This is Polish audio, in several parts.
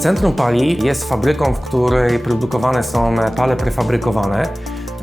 Centrum Pali jest fabryką, w której produkowane są pale prefabrykowane.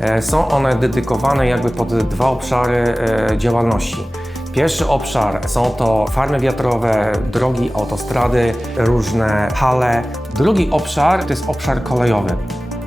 E, Są one dedykowane jakby pod dwa obszary e, działalności. Pierwszy obszar są to farmy wiatrowe, drogi, autostrady, różne hale. Drugi obszar to jest obszar kolejowy.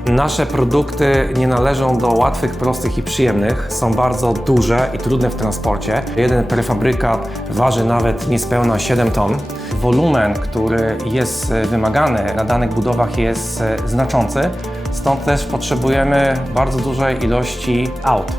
Nasze produkty nie należą do łatwych, prostych i przyjemnych. Są bardzo duże i trudne w transporcie. Jeden prefabrykat waży nawet niespełna 7 ton. Wolumen, który jest e, wymagany na danych budowach jest e, znaczący. Stąd też potrzebujemy bardzo dużej ilości aut.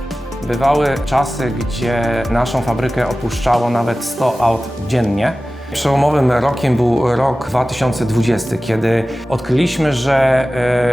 Bywały czasy, gdzie naszą fabrykę opuszczało nawet 100 aut dziennie. Przełomowym rokiem był rok 2020, kiedy odkryliśmy, że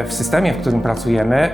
e, w systemie, w którym pracujemy,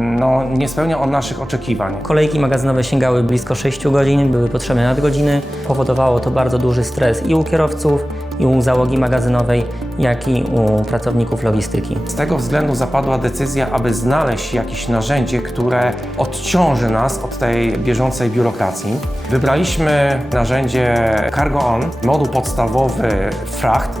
no, nie spełnia on naszych oczekiwań. Kolejki magazynowe sięgały blisko 6 godzin, były potrzebne nadgodziny. Powodowało to bardzo duży stres i u kierowców, i u załogi magazynowej, jak i u pracowników logistyki. Z tego względu zapadła decyzja, aby znaleźć jakieś narzędzie, które odciąży nas od tej bieżącej biurokracji. Wybraliśmy narzędzie Cargo On, moduł podstawowy fracht.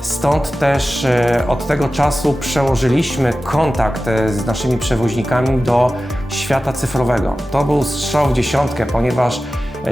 Stąd też e, od tego czasu przełożyliśmy kontakt e, z naszymi przewoźnikami do świata cyfrowego. To był strzał w dziesiątkę, ponieważ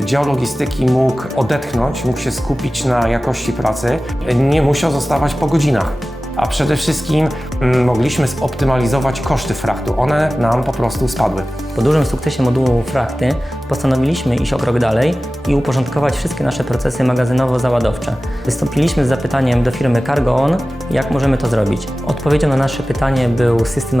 dział logistyki mógł odetchnąć, mógł się skupić na jakości pracy, e, nie musiał zostawać po godzinach. A przede wszystkim mm, mogliśmy zoptymalizować koszty frachtu. One nam po prostu spadły. Po dużym sukcesie modułu frakty postanowiliśmy iść o krok dalej i uporządkować wszystkie nasze procesy magazynowo-załadowcze. Wystąpiliśmy z zapytaniem do firmy Cargo On, jak możemy to zrobić. Odpowiedzią na nasze pytanie był system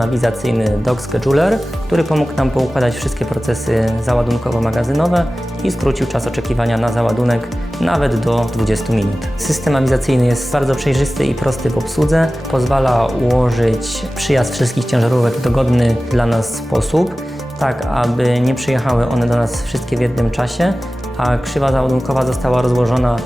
awizacyjny Dog Scheduler, który pomógł nam poukładać wszystkie procesy załadunkowo-magazynowe i skrócił czas oczekiwania na załadunek nawet do 20 minut. System awizacyjny jest bardzo przejrzysty i prosty w obsłudze, pozwala ułożyć przyjazd wszystkich ciężarówek w dogodny dla nas sposób, tak aby nie przyjechały one do nas wszystkie w jednym czasie, a krzywa załadunkowa została rozłożona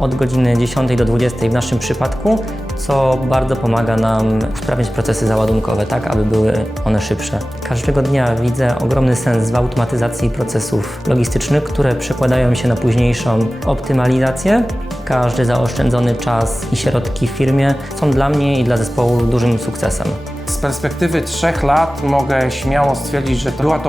od godziny 10 do 20 w naszym przypadku, co bardzo pomaga nam usprawniać procesy załadunkowe, tak aby były one szybsze. Każdego dnia widzę ogromny sens w automatyzacji procesów logistycznych, które przekładają się na późniejszą optymalizację. Każdy zaoszczędzony czas i środki w firmie są dla mnie i dla zespołu dużym sukcesem. Z perspektywy trzech lat mogę śmiało stwierdzić, że to była to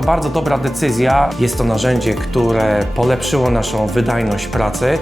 bardzo dobra decyzja. Jest to narzędzie, które polepszyło naszą wydajność pracy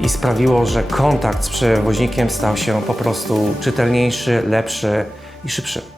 i sprawiło, że kontakt z przewoźnikiem stał się po prostu czytelniejszy, lepszy i szybszy.